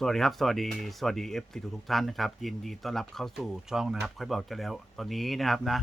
สวัสดีครับ สวัสดีสวัสดีเอฟซีทุกท่านนะครับ ยินดีต้อนรับเข้าสู่ช่องนะครับ ค่อยบอกจะแล้วตอนนี้นะครับนะ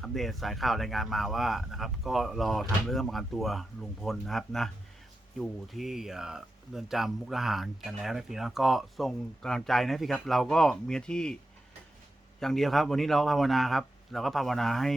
อัปเดตสายข่าวรายงานมาว่านะครับ ก็รอทำเรื่องประกันตัวลุงพลนะครับนะ อยู่ที่เรือนจำมุกดาหารกันแล้วนะพี่นะก็ส่งกำลังใจนะพี่ครับ เราก็มีหน้าที่อย่างเดียวครับ วันนี้เราภาวนาครับ เราก็ภาวนาให้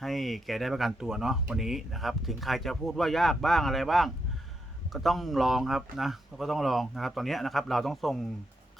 ให้แกได้ประกันตัวเนาะวันนี้นะครับ ถึงใครจะพูดว่ายากบ้างอะไรบ้าง ก็ต้องลองครับนะเราก็ต้องลองนะครับ ตอนนี้นะครับ เราต้องส่ง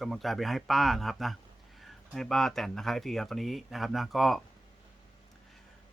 กำลังใจไปให้ป้านะครับนะ ให้ป้าแต่นนะครับพี่ครับตอนนี้นะครับนะก็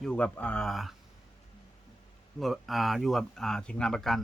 อยู่กับอ่าหน่วยอ่าอยู่กับอ่าทีมงานประกัน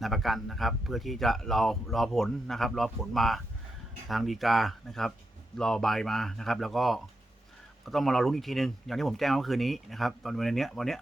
นายประกันนะครับ เพื่อที่จะรอรอผลนะครับ รอผลมาทางดีกานะครับ รอใบมานะครับ แล้วก็ก็ต้องมารอลุ้นอีกทีหนึ่งอย่างที่ผมแจ้งเมื่อคืนนี้นะครับ ตอนวันเนี้ยวันเนี้ย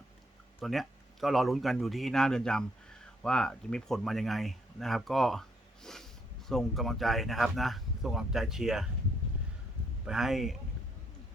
ตอนเนี้ยก็รอลุ้นกันอยู่ที่หน้าเรือนจำ ว่าจะมีผลมายังไงนะครับ ก็ส่งกำลังใจนะครับนะ ส่งกำลังใจเชียร์ไปให้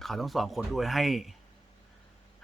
เขาทั้งสองคนด้วยให้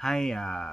ให้อ่า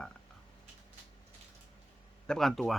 ได้ประกันตัว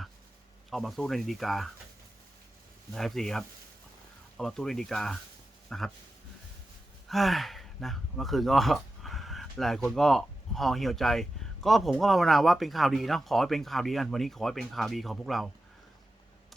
ออกมาสู้ในดีกานะครับสี่ครับ ออกมาสู้ในดีกานะครับเฮ้ยนะเมื่อคืนก็หลายคนก็ห่อเหี่ยวใจ ก็ผมก็ภาวนาว่าเป็นข่าวดีนะขอให้เป็นข่าวดีกันวันนี้ขอให้เป็นข่าวดีของพวกเรา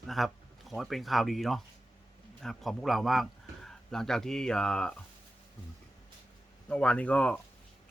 นะครับ ขอให้เป็นข่าวดีเนาะนะครับของพวกเราบ้าง หลังจากที่เมื่อวานนี้ก็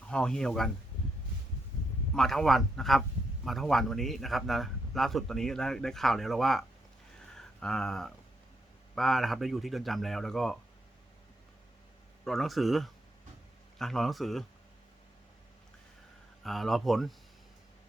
ห่อเหี่ยวกัน มาทั้งวันนะครับ มาทั้งวันวันนี้นะครับนะล่าสุดตอนนี้ได้ได้ข่าวแล้วแล้วว่าอ่าป้านะครับ ได้อยู่ที่เรือนจำแล้ว แล้วก็รอหนังสือนะรอหนังสืออ่ารอผล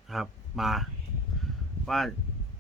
นะครับ มาว่า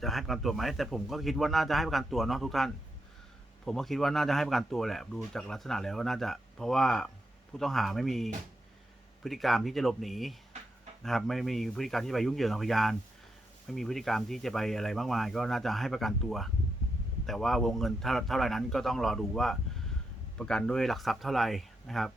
จะให้ประกันตัวไหมแต่ผมก็คิดว่าน่าจะให้ประกันตัวเนาะทุกท่าน ผมก็คิดว่าน่าจะให้ประกันตัวแหละ ดูจากลักษณะแล้วก็น่าจะ เพราะว่าผู้ต้องหาไม่มีพฤติกรรมที่จะหลบหนีนะครับ ไม่มีพฤติกรรมที่ไปยุ่งเหยิงกับพยาน ไม่มีพฤติกรรมที่จะไปอะไรมากมาย ก็น่าจะให้ประกันตัว แต่ว่าวงเงินเท่าเท่าไหร่นั้นก็ต้องรอดูว่าประกันด้วยหลักทรัพย์เท่าไหร่นะครับ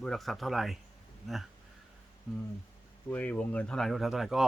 ด้วยหลักทรัพย์เท่าไหร่นะอืมด้วยวงเงินเท่าไหร่ด้วยเท่าไหร่ก็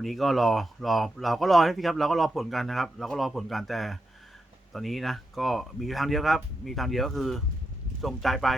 วันนี้ก็รอรอเราก็รอให้พี่ครับ เราก็รอผลกันนะครับ เราก็รอผลกันแต่ตอนนี้นะ ก็มีทางเดียวครับ มีทางเดียวก็คือส่งใจไป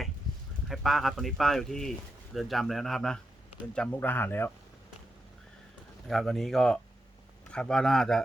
ให้ป้าครับ ตอนนี้ป้าอยู่ที่เรือนจำแล้วนะครับนะเรือนจำมุกดาหารแล้วนะครับตอนนี้ก็คาดว่าน่าจะ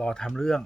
รอทำเรื่อง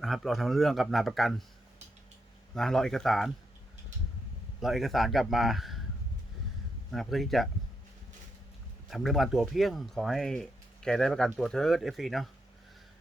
นะครับ รอทำเรื่องกับนายประกันนะรอเอกสารรอเอกสารกลับมานะเพื่อที่จะทำเรื่องประกันตัวเพียงขอให้ แกได้ประกันตัวเทิร์ดเอฟซีเนาะ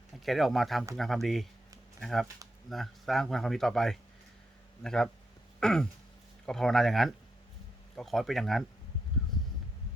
ให้แกได้ออกมาทำคุณงามความดีนะครับนะสร้างคุณงามความดีต่อไปนะครับ ก็ภาวนาอย่างนั้น ก็ขอให้เป็นอย่างนั้น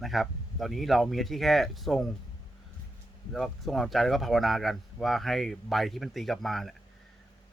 นะครับ ตอนนี้เรามีที่แค่ส่ง แล้วก็ส่งกำลังใจแล้วก็ภาวนากัน ว่าให้ใบที่มันตีกลับมาเนี่ย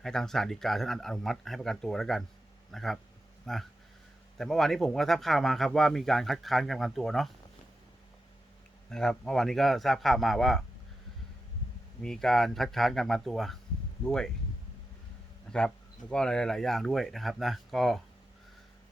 ให้ทางศาลฎีกาท่านอนุมัติให้ประกันตัวแล้วกันนะครับนะแต่เมื่อวานนี้ผมก็ทราบข่าวมาครับว่ามีการคัดค้านการประกันตัวเนาะ นะครับเมื่อวานนี้ก็ทราบข่าวมาว่า มีการคัดค้านการประกันตัวด้วยนะครับ แล้วก็หลาย ๆ อย่างด้วยนะครับนะก็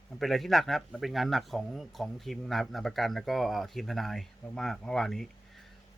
มันเป็นอะไรที่หนักนะครับ มันเป็นงานหนักของของทีมนานาประกันแล้วก็ทีมทนายมากๆเมื่อวานนี้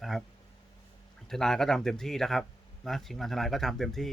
นะครับ ทนายก็ทำเต็มที่นะครับนะทีมงานทนายก็ทำเต็มที่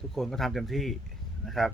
ทุกคนก็ทำเต็มที่นะครับ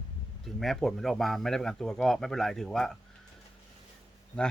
ถึงแม้ผลมันจะออกมาไม่ได้ประกันตัวก็ไม่เป็นไรถือว่า นะ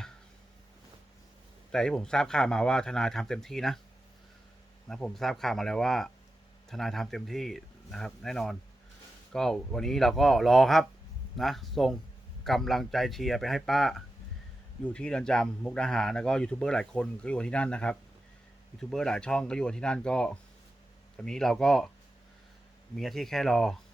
แต่ที่ผมทราบข่าวมาว่าทนายทำเต็มที่นะนะผมทราบข่าวมาแล้วว่า ทนายทำเต็มที่นะครับ แน่นอน ก็วันนี้เราก็รอครับนะส่งกำลังใจเชียร์ไปให้ป้า อยู่ที่เรือนจำมุกดาหารแล้วก็ยูทูบเบอร์หลายคนก็อยู่ที่นั่นนะครับยูทูบเบอร์หลายช่องก็อยู่ที่นั่นก็ตอนนี้เราก็มีหน้าที่แค่รอ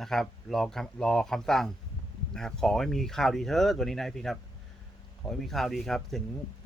นะครับ รอคำรอคำสั่งนะครับขอให้มีข่าวดีเถิดวันนี้นะพี่ครับ ให้มีข่าวดีครับ ถึง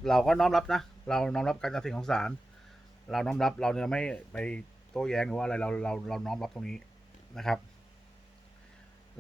เราก็น้อมรับนะ เราน้อมรับการตัดสินของศาล เราน้อมรับ เราจะไม่ไปโต้แย้งหรือว่าอะไร เรา เรา เราน้อมรับตรงนี้นะครับ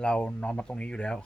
เราน้อมรับตรงนี้อยู่แล้ว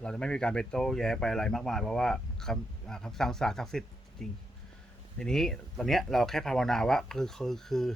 เราจะไม่มีการไปโต้แย้งไปอะไรมากมาย เพราะว่าคำคำสั่งศาลศักดิ์สิทธิ์จริง ทีนี้ตอนเนี้ยเราแค่ภาวนาว่าคือคือคือ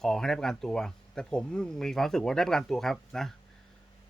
ขอให้ได้ประกันตัว แต่ผมมีความรู้สึกว่าได้ประกันตัวครับนะ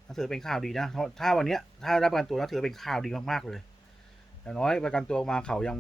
น่าถือเป็นข่าวดีนะถ้าวันนี้ถ้าได้ประกันตัวน่าถือเป็นข่าวดีมากๆเลยอย่างน้อยประกันตัวมาเขายัง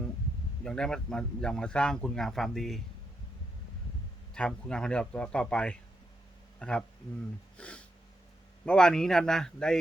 ยังได้มามายังมาสร้างคุณงามความดีทำคุณงามความดีต่อต่อไปนะครับ อืมเมื่อวานนี้นะครับนะได้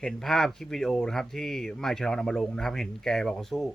เห็นภาพคลิปวิดีโอนะครับ ที่ไม่ชลอนอามาลงนะครับ เห็นแกบอกว่าสู้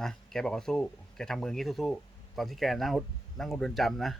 นะแกบอกว่าสู้ แกทำมืองี้สู้ๆตอนที่แกนั่งนั่งรถเรือนจำนะ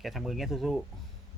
แกทำมืองี้สู้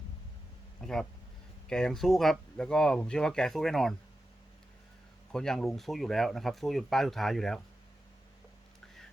ๆนะครับ แกยังสู้ครับ แล้วก็ผมเชื่อว่าแกสู้แน่นอน คนอย่างลุงสู้อยู่แล้วนะครับ สู้หยุดป้ายสุดท้ายอยู่แล้ว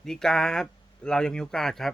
ดีกาครับ เรายังมีโอกาสครับ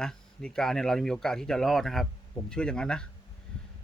นะดีกาเนี่ยเรายังมีโอกาสที่จะรอดนะครับ ผมเชื่ออย่างนั้นนะ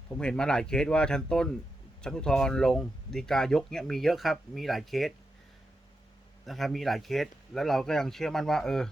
ผมเห็นมาหลายเคสว่าชั้นต้นชั้นอุทธร์ลงดีกายกเนี่ยมีเยอะครับ มีหลายเคสนะครับ มีหลายเคส แล้วเราก็ยังเชื่อมั่นว่า เออ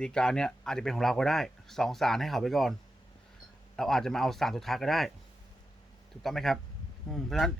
ดีกาเนี่ยอาจจะเป็นของเราก็ได้สองสารให้เขาไปก่อน เราอาจจะมาเอาสารสุดท้ายก็ได้ ถูกต้องไหมครับ อืมเพราะฉะนั้น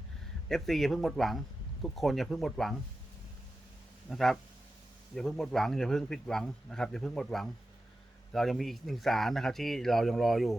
FC อย่าเพิ่งหมดหวัง ทุกคนอย่าเพิ่งหมดหวังนะครับอย่าเพิ่งหมดหวังอย่าเพิ่งผิดหวังนะครับอย่าเพิ่งหมดหวัง เรายังมีอีกหนึ่งสารนะครับ ที่เรายังรออยู่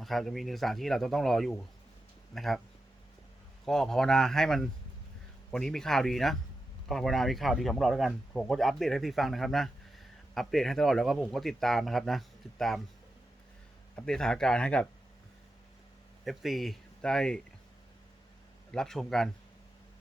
นะครับจะมีหนึ่งสารที่เราต้องต้องรออยู่นะครับ ก็ภาวนาให้มันวันนี้มีข่าวดีนะก็ภาวนามีข่าวดีของพวกเราแล้วกัน ผมก็จะอัปเดตให้ที่ฟังนะครับนะ อัปเดตให้ตลอดแล้วก็ผมก็ติดตามนะครับนะ ติดตาม อัปเดตสถานการณ์ให้กับ FC ได้รับชมกัน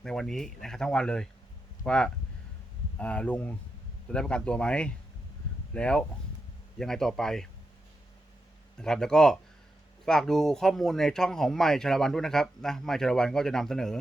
ในวันนี้นะครับทั้งวันเลย ว่าลุงจะได้ประกันตัวไหม แล้วยังไงต่อไปนะครับ แล้วก็ฝากดูข้อมูลในช่องของใหม่ชลวันด้วยนะครับนะใหม่ชลวันก็จะนำเสนอ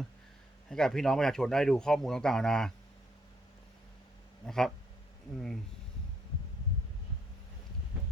ให้กับพี่น้องประชาชนได้ดูข้อมูลต่างๆนานานะครับ อืม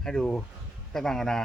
ให้ดูต่างๆนานา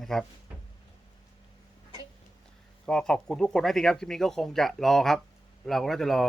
นะครับ ก็ขอบคุณทุกคนนะทีครับ คลิปนี้ก็คงจะรอครับ เราก็น่าจะรอ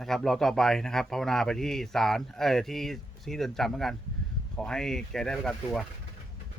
นะครับ รอต่อไปนะครับ ภาวนาไปที่ศาล เอ้ยที่ที่เดินจำเหมือนกัน ขอให้แกได้ประกันตัว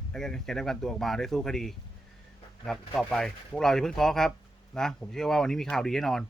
แล้วแกได้ประกันตัวออกมาได้สู้คดีนะครับ ต่อไปพวกเราอย่าเพิ่งท้อครับ นะ ผมเชื่อว่าวันนี้มีข่าวดีแน่นอน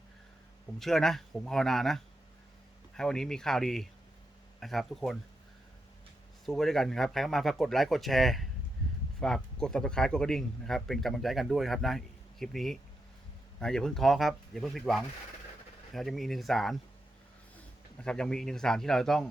ผมเชื่อนะ ผมภาวนานะ ให้วันนี้มีข่าวดีนะครับ ทุกคน สู้ไปด้วยกันครับ ใครเข้ามาฝากกดไลค์กดแชร์ ฝากกด subscribe กดกระดิ่งนะครับ เป็นกำลังใจกันด้วยครับนะ คลิปนี้นะอย่าเพิ่งท้อครับ อย่าเพิ่งผิดหวังนะครับยังมีอีกหนึ่งสารนะครับ ยังมีอีกหนึ่งสารที่เราต้อง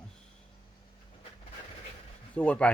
สู้กันไป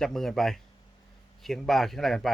จับมือกันไป เชียงบ่าเชียงอะไรกันไป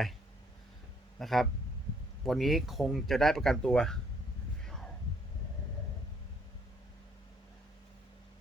นะครับ วันนี้คงจะได้ประกันตัว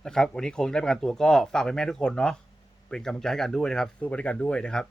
นะครับ วันนี้คงได้ประกันตัวก็ฝากไปแม่ทุกคนเนาะ เป็นกำลังใจให้กันด้วยนะครับสู้ไปด้วยกันด้วยนะครับ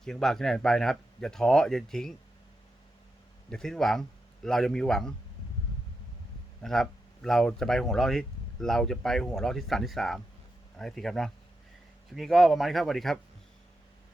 เคียงบ่าเชียงอะไหนไปนะครับ อย่าท้ออย่าทิ้ง อย่าสิ้นหวัง เราจะมีหวังนะครับ เราจะไปหัวเราะที่ เราจะไปหัวเราะที่สามที่สามอะไรสิครับเนาะคลิปนี้ก็ประมาณนี้ครับสวัสดีครับ